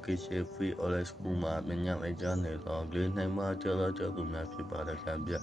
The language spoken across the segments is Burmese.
education free online school မှာမြညာအကြနေတော့ဂရင်းနိုင်မှာကျော်တော့ကျော်သူများဖြစ်ပါတယ်ခင်ဗျ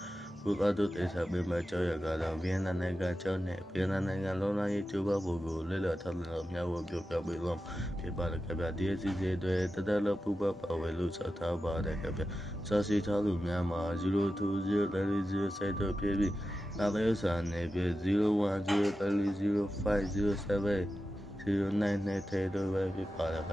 ဘုရားတို့တေစာပေးမဲ့ကျော်ရကတော့ဗီယက်နမ်နိုင်ငံကျော်နဲ့ဗီယက်နမ်နိုင်ငံလုံးလာရေးကျိုးပဖို့ကိုလက်လက်ထောက်လို့မြောက်ဖို့ပြောပြပေးလို့ဖြစ်ပါတယ်ခင်ဗျဒီအစီအစဉ်တွေတတလို့ပူပပါဝဲလို့ဆက်ထားပါတယ်ခင်ဗျစာစီထားသူများမှာ020330စိုက်တော့ပြပြီးနောက်တဲ့ဆန်နေပြ01030507 09နဲ့ထဲတော့ပဲဖြစ်ပါတယ်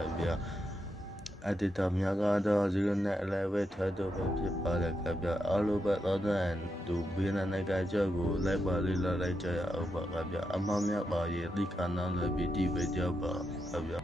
ခင်ဗျာ editor များကတော့0နဲ့11ထဲတော့ပဲဖြစ်ပါတယ်ခင်ဗျာအားလုံးပဲသောတဲ့သူဘီနနိုင်ကကြောက်ကိုလိုက်ပါလေးလာလိုက်ကြရအောင်ပါခင်ဗျာအမှန်များပါရဲ့ဒီခါနာလည်းပြီးဒီပဲကြောက်ပါခင်ဗျာ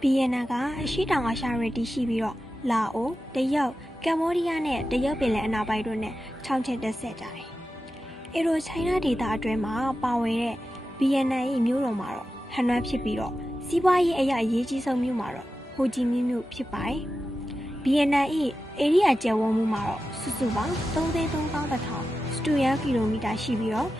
ဘီယန်နာကအရှိတောင်အာရှရတီရှိပြီးတော့လာအိုတရုတ်ကမ္ဘောဒီးယားနဲ့တရုတ်ပင်လယ်အနောက်ပိုင်းတို့နဲ့ချောင်းချစ်တက်ဆက်ကြတယ်။အီရိုချိုင်းနာဒေသအတွင်းမှာပါဝင်တဲ့ဘီယန်နာ၏မြို့တော်မှာတော့ဟန်နွမ်းဖြစ်ပြီးတော့စီးပွားရေးအရာအရေးကြီးဆုံးမြို့မှာတော့ ဟိုဂျီမင်းမြို့ဖြစ်ပါတယ်။ဘီယန်နာ၏ဧရိယာကျယ်ဝန်းမှုမှာတော့စုစုပေါင်း33,000စတူရန်ကီလိုမီတာရှိပြီးတော့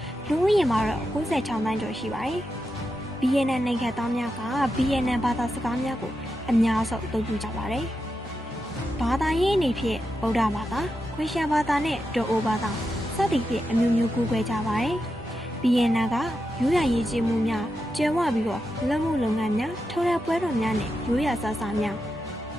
လူဦးရေမှာတော့96တန်းကျော်ရှိပါတယ်။ BNN နိုင်ငံသားများက BNN ဘာသာစကားများကိုအများဆုံးအသုံးပြုကြပါတယ်။ဘာသာရေးအနေဖြင့်ဗုဒ္ဓဘာသာ၊ခရစ်ယာန်ဘာသာနဲ့ဒိုအိုဘာသာစသည်ဖြင့်အမျိုးမျိုးကူးကွယ်ကြပါတယ်။ BNN ကရိုးရာရေးကြီးမှုများကျယ်ဝပြီးတော့လက်မှုလုပ်ငန်းများထော်ရပွဲတော်များနဲ့ရိုးရာစားစာများ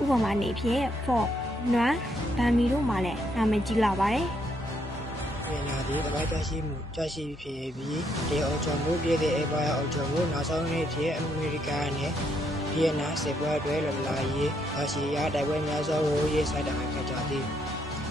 ဥပမာအနေဖြင့် Fort နွမ်းဗန်မီတို့မှလည်းနာမည်ကြီးလာပါတယ်။ပြင်လာသည့်တပိုက်ကြရှိမှုကြရှိဖြစ်ပြီးဒီအော်ဂျွန်မှုပြည့်တဲ့အပါအော်ဂျွန်မှုနောက်ဆုံးနေ့ဖြစ်အမေရိကန်နဲ့ဗီယက်နမ်စစ်ပွဲအတွင်းလာရေးအာရှယာတိုက်ပွဲများစွာကိုရေးဆိုင်တာခဲ့ကြသည်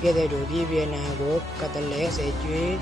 ပြည်တဲ့တို့ဒီဗီယက်နမ်ကိုကတလဲစေကျွေး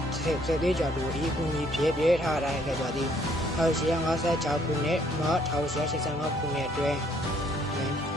ဆက်သေးကြတို့ဤကူညီဖြစ်ပြထားတိုင်းခဲ့ကြသည်1856ခုနှစ်မှ1885ခုနှစ်အတွင်း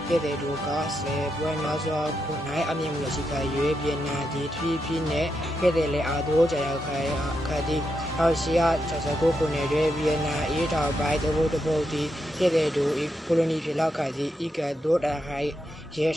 ပြည်တဲ့တို့ကဆေပွဲများစွာခုနိုင်အမြင့်မှုရှိခါ၍ဗီယက်နမ်ဒီထီဖီနဲ့ပြည်တဲ့လေအားတို့ကြာရောက်ခိုင်ခါသည်1869ခုနှစ်တွင်ဗီယက်နမ်အေးထောက်ပိုင်းတဘုတ်တဘုတ်ဒီပြည်တဲ့တို့ဤကိုလိုနီဖြစ်လောက်ခါသည်ဤကတို့တဟိုင်ရဲ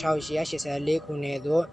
1884ခုနှစ်သို့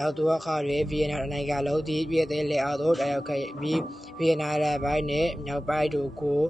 ရောက်သောအခါတွင်ဗီယက်နမ်နိုင်ငံလုံးသည်ပြည်တဲ့လေအားတို့ကြာရောက်ခဲ့ပြီးဗီယက်နမ်ရဲ့ဘိုင်းနှင့်မြောက်ပိုင်းတို့ကို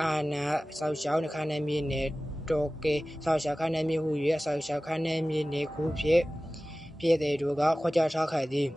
အာနာဆောက်ရှောင်းနှခမ်းနယ်မြေနှင့် တော်ကဲဆောက်ရှောက်ခမ်းနယ်မြေဟု၍ဆောက်ရှောက်ခမ်းနယ်မြေနှင့်ခုဖြင့်ပြည်တဲ့တို့ကခွကြထားခဲ့သည်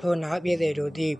ထို့နောက်ပြည်တဲ့တို့သည်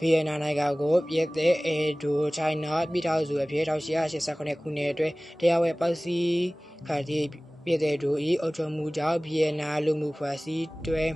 ဗီယက်နမ်နိုင်ငံကိုပြည်တဲ့အေဒိုချိုင်းနာပြည်ထောင်စုအဖြစ်1889ခုနှစ်အတွင်းတရားဝင်ပေါက်စီခါသည့်ပြည်တဲ့တို့၏အုပ်ချုပ်မှုကြောင့်ဗီယက်နမ်လူမှုဖွဲ့စည်းတွင်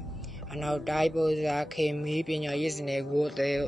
အနောက်တိုင်းပုံစံခေမီပညာရေးစနစ်ကိုတည်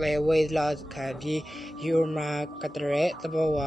ဝဲဝဲလာခံပြီးယူမာကတရဲသဘောဝ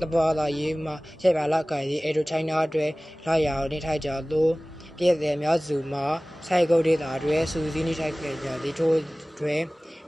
သဘောလာရေးမှာဆက်ပါလာကရေးအေဒိုချိုင်းနာအတွင်းလာရောက်နေထိုင်ကြသောပြည်တဲ့များစုမှာစိုက်ကုတ်ဒေတာတွေစူးစီးနေထိုင်ခဲ့ကြသည်ထို့တွင်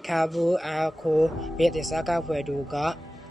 ခါဘူအာခိုပြည်တဲ့စကားဖွဲ့တို့က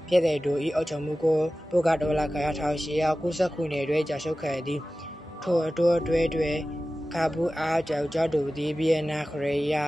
ပြည်တဲ့တို့ဤအုပ်ချုပ်မှုကိုပုဂ္ဂဒေါ်လာခရထားရှိရာ90ခုနှစ်တွင်ကြာရှုပ်ခဲ့သည်ထို့အတွဲတွဲတွဲခါဘူအာကြောက်ကြတို့သည်ဗီယက်နမ်ခရီးယာ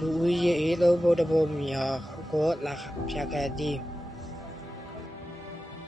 လူဦးရေအေသောဗုဒ္ဓဘုရားကိုလာဖြတ်ခဲ့သည်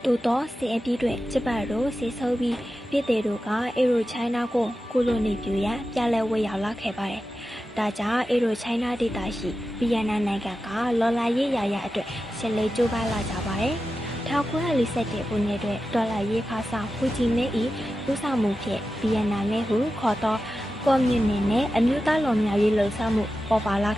တိုးတော့စီအပြည့်တွေဂျပန်တို့စီဆိုးပြီးပြည်သေးတို့ကအေရိုချိုင်းနာကိုကိုလိုနီပြူရန်ပြလဲဝဲရောက်လာခဲ့ပါတယ်။ဒါကြောင့်အေရိုချိုင်းနာဒေသရှိဗီယက်နမ်နိုင်ငံကလော်လာရေးရာရအတွက်ဆက်လက်ကြိုးပမ်းလာကြပါတယ်။1947ခုနှစ်အတွက်ဒေါ်လာရေးခါဆောင်ဟူဂျီမင်း၏ဥဆောင်မှုဖြင့်ဗီယက်နမ်နဲ့ဟုခေါ်တော့ ကွန်မြူနတီနဲ့အမျိုးသားလွန်မြောက်ရေးလှုပ်ရှားမှုပေါ်ပါလာ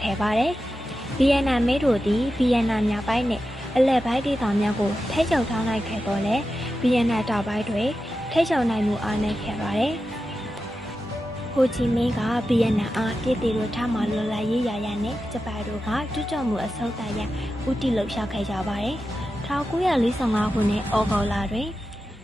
ခဲ့ပါတယ်။ဗီယက်နမ်မဲတို့သည်ဗီယက်နမ်မြောက်ပိုင်းနဲ့အလဲပိုင်းဒေသများကိုထိချုံထားနိုင်ခဲ့တော့လေဗီယက်နမ်တောင်ပိုင်းတွင်ထိချုံနိုင်မှုအားနည်းခဲ့ပါတယ်။ဟိုချီမင်းကဗီယက်နမ်အားပြည်သေးတို့ထားမှလွန်လာရေးရာရနဲ့ဂျပန်တို့ကကျွတ်ကြော်မှုအဆုံးသတ်ရဦးတည်လှုပ်ရှားခဲ့ကြပါတယ်။1945ခုနှစ်ဩဂုတ်လတွင်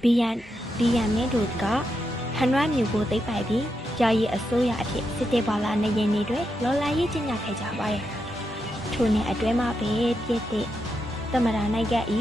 ဗီယန်ဗီယန်မင်းတို့က ဟန်နွမ်းမြို့ကိုသိမ်းပိုက်ပြီးယာယီအစိုးရအဖြစ်စစ်တေဘာလာနေရင်တွေတွင်လော်လာရေးကျင်းပခဲ့ကြပါတယ်။ထိုနှစ်အတွဲမှာပဲပြည်တဲ့သမရနိုင်ငံဤ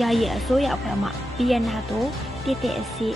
ယာယီအစိုးရအဖွဲ့မှဗီယက်နမ်သို့တည်တဲ့အစီ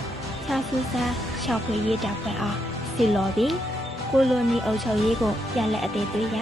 ချာဆူဆာရှောက်ခွေရေးတပ်ဖွဲ့အားစီလော်ပြီးကိုလိုနီအုပ်ချုပ်ရေးကိုပြန်လည်အသေးသွေးရ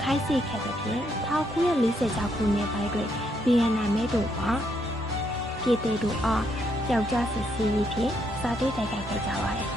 ခိုင်းစီခဲ့တဲ့ဖြင့်1946ခုနှစ်ပိုင်းတွင်ဗီယက်နမ်မဲတို့ကပြည်သေးတို့အားယောက်ျားစစ်စီးရေးဖြင့် စာတိတ်တိုက်ခိုက်ခဲ့ကြပါတယ်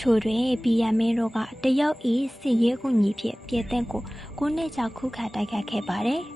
ထိုတွင်ဘီယမ်မင်းတို့ကတရုတ်ဤစစ်ရေးကူညီဖြင့်ပြည်သင့်ကိုကိုနှစ်ကြောင့်ခုခံတိုက်ခတ်ခဲ့ပါတယ်။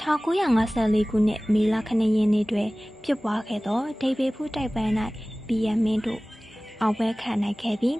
1954ခုနှစ်မေလခဏရက်နေ့တွင်ဖြစ်ပွားခဲ့သောဒေဗေဖူးတိုက်ပွဲ၌ဘီယန်မင်းတို့အောင်ပွဲခံနိုင်ခဲ့ပြီး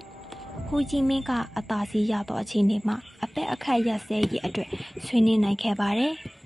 ဟူဂျီမင်းကအသာစီးရသောအခြေအနေမှာအပက်အခတ်ရက်စဲရေးအတွက်ဆွေးနွေးနိုင်ခဲ့ပါတယ်။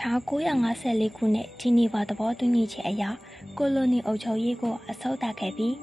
1954ခုနှစ်ဂျီနီဗာသဘောတူညီချက်အရကိုလိုနီအုပ်ချုပ်ရေးကိုအဆုံးသတ်ခဲ့ပြီး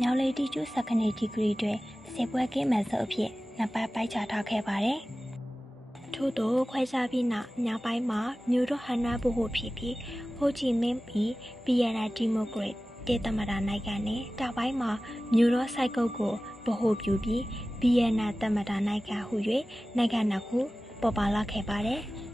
မြောက်လေတီကျူစက္ကနေဒီဂရီတွင်စေပွဲကင်းမဲ့စုပ်အဖြစ်နှစ်ပတ်ပိုက်ချထားခဲ့ပါတယ်။ထို့သောခွဲခြားပြီးနောက်ညပိုင်းမှာမြို့တော်ဟန်နာဘူဟုဖြစ်ပြီးဟိုချီမင်းပြီးဘီယန်နာဒီမိုကရက်တေတမတာနိုင်ငံနဲ့တောက်ပိုင်းမှာမြို့တော်စိုက်ကုတ်ကိုဗဟိုပြုပြီးဘီယန်နာတမတာနိုင်ငံဟု၍နိုင်ငံနှစ်ခုပေါ်ပါလာခဲ့ပါတယ်။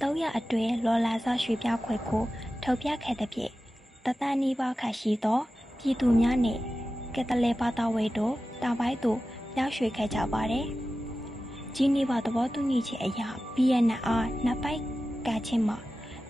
သုံးရအတွင်းလော်လာဆော့ရွှေပြခွဲကိုထုတ်ပြခဲ့တဲ့ဖြင့်တသန်နီးပါးခတ်ရှိသောပြည်သူများနှင့်ကက်သလစ်ဘာသာဝင်တို့တောင်ပိုင်းသို့ပြောင်းရွှေ့ခဲ့ကြပါတယ်။ဂျီနီဗာသဘောတူညီချက်အရ BNR နှစ်ပိုက်ကချင်းမှာ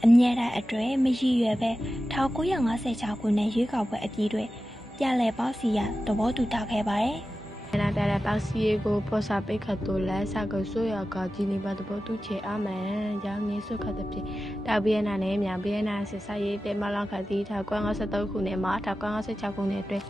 အမြဲတမ်းအတွေ့မရည်ရွယ်ပဲ1956ခုနှစ်ရွေးကောက်ပွဲအပြီးတွင်ပြလဲပေါစီရသဘောတူထားခဲ့ပါတယ်။ နာပြတဲ့ပေါစီယေကိုပေါ်စာပိတ်ခတ်တိုလဲစကဆိုရကဂျီနီဘာတပေါ်တူချေအမန်ရောင်းနေဆုခတ်တဲ့ဖြစ်တာဘီယနာနဲ့မြန်ဘီယနာဆက်ဆရေးတဲမလောက်ခတ်တီထားကွန်း53ခုနှစ်မှာထားကွန်း56ခုနှစ်အတွင်း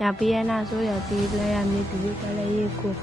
ညာဘီယနာဆိုရတီလဲရမြေတူတလဲရေးကို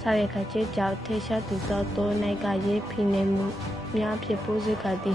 ဆောက်ရခတ်ချေကြောက်ထေရှာတူတော့တိုးနိုင်ကရေးဖိနေမှုများဖြစ်ပိုးစခတ်တီ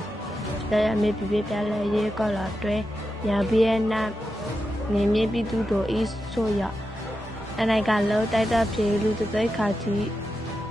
လဲရမြေပြပြပြလဲရေးကောလာတွဲညာဘီယနာနေမြေပြည်သူတို့ဤဆိုရ အနိုင်ကလောတိုက်တာပြေလူတသိခါကြီး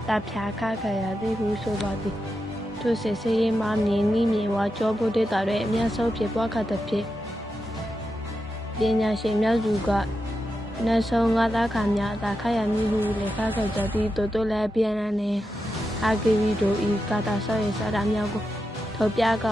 တဖြာခခရသည်ဟုဆိုပါသည်သူစစ်စေးရင်မှမြင်းနီးမြေဝါကြောဖို့တဲ့တာရဲ့အများဆုံးဖြစ်ပွားခတ်တဲ့ဖြစ်ပညာရှင်များစုကနတ်ဆုံးငါသားခါများအသာခရမည်ဟုလေခခကြသည်တိုးတိုးလည်းပြန်နေနေအာဂီဗီတို့ဤကာတာဆောရဲ့စာရများကိုထောက်ပြက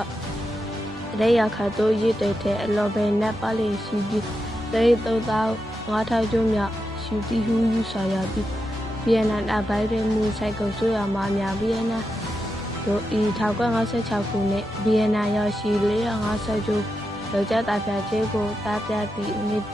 ရေရခတ်တို့ရည်တဲ့အလော်ဘဲနက်ပါလေးရှိပြီးသေတုံးသားငါးထောက်ကျုံးများ ယူတီဟူယူဆာယာပြီးဗီယက်နမ်အဘိုင်ရမူဆိုင်ကုဆိုရမှာများဗီယက်နမ်တို့ဤ1956ခုနှစ်ဗီယက်နမ်ရောက်ရှိ450ကျိုးလောကြတာပြချေကိုတာပြတီမြစ်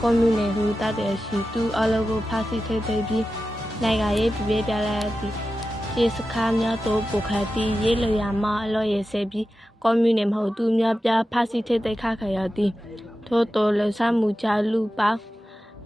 ကွန်မြူနီဟူတတဲ့ရှိသူအလောကိုဖာစီထိသိပြီးနိုင်ငံရေးပြပြပြလာသည်ကျေစခါများတို့ပုခတ်တီရေးလျာမအလောရဲ့ဆဲပြီးကွန်မြူနီမဟုတ်သူများပြဖာစီထိသိခခရသည်ထို့တော်လှဆမှုချလူပေါင်း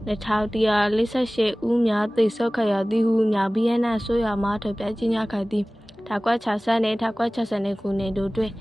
2148ဦးများသိဆော့ခရသည်ဟုများဘီယနာဆိုရမှာထုတ်ပြကြီးညာခိုင်သည်ထာကွက်ချဆန်နဲ့ထာကွက်ချက်ဆန်နဲ့ခုနေတို့တွင်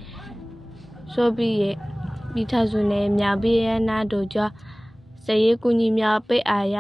ဆိုပြီးရဲ့မိထဆုနဲ့မြဘီယနာတို့ကြောစရေကူညီများပိတ်အာရ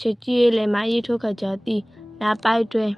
ချစ်ကြီးလေမရေးထုတ်ခကြသည်နာပိုက်တွင်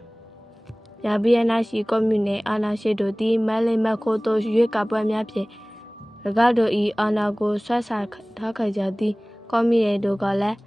မြဘီယနာရှိကွန်မြူနီအာနာရှိတို့သည်မဲလိမက်ခိုတို့ရွေးကပွဲများဖြင့်၎င်းတို့ဤအာနာကိုဆွတ်ဆာထားခကြသည်ကွန်မြူနီတို့ကလည်း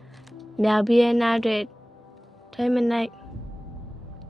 မြောက်ဘီယနာတဲ့ထိုင်းမနိုင်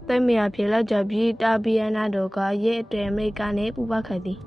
သိမရဖြစ်လာကြပြီးတာဘီယနာတို့ကရဲ့အတဲအမေရိကန်နဲ့ပူပခတ်သည်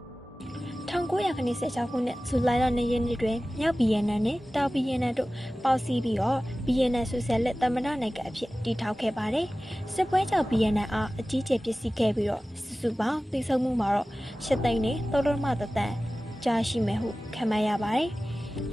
1996ခုနှစ်ဇူလိုင်လ2ရက်နေ့တွင်မြောက်ဘီယန်နန်နဲ့တောင်ဘီယန်နန်တို့ပေါင်းစည်းပြီးတော့ဘီယန်နန်ဆိုဆယ်လက်သမ္မတနိုင်ငံအဖြစ်တည်ထောင်ခဲ့ပါတယ်။စစ်ပွဲကြောင့်ဘီယန်နန်အားအကြီးကျယ်ပျက်စီးခဲ့ပြီးတော့စုစုပေါင်းတိစုံမှုမှာတော့၈သိန်းနဲ့၃လမှတသန်းကြာရှိမယ်ဟုခန့်မှန်းရပါတယ်။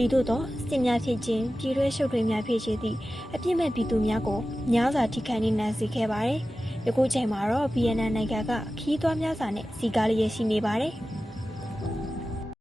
ဤသို့သောစစ်များဖြစ်ခြင်းပြည်တွဲရှုပ်ထွေးများဖြစ်ခြင်းသည့်အပြစ်မဲ့ပြည်သူများကိုများစွာထိခိုက်နေနိုင်စေခဲ့ပါတယ်။ယခုချိန်မှာတော့ဘီယန်နန်နိုင်ငံကခီးသွွားများစွာနဲ့စီကားလျက်ရှိနေပါတယ်။